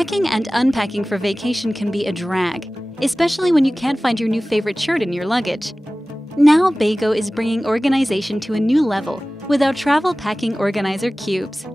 Packing and unpacking for vacation can be a drag, especially when you can't find your new favorite shirt in your luggage. Now, Bago is bringing organization to a new level with our travel packing organizer cubes.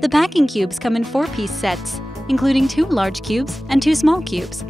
The packing cubes come in four piece sets, including two large cubes and two small cubes.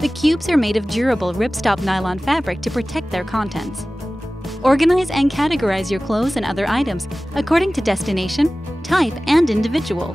The cubes are made of durable ripstop nylon fabric to protect their contents. Organize and categorize your clothes and other items according to destination, type, and individual.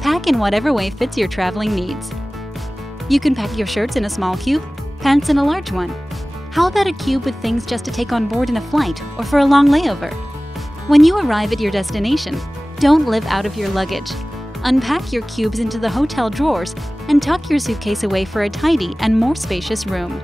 Pack in whatever way fits your traveling needs. You can pack your shirts in a small cube, pants in a large one. How about a cube with things just to take on board in a flight or for a long layover? When you arrive at your destination, don't live out of your luggage. Unpack your cubes into the hotel drawers and tuck your suitcase away for a tidy and more spacious room.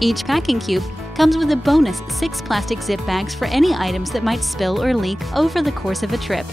Each packing cube comes with a bonus six plastic zip bags for any items that might spill or leak over the course of a trip.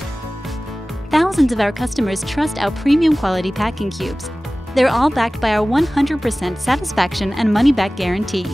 Thousands of our customers trust our premium quality packing cubes. They're all backed by our 100% satisfaction and money back guarantee.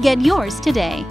Get yours today.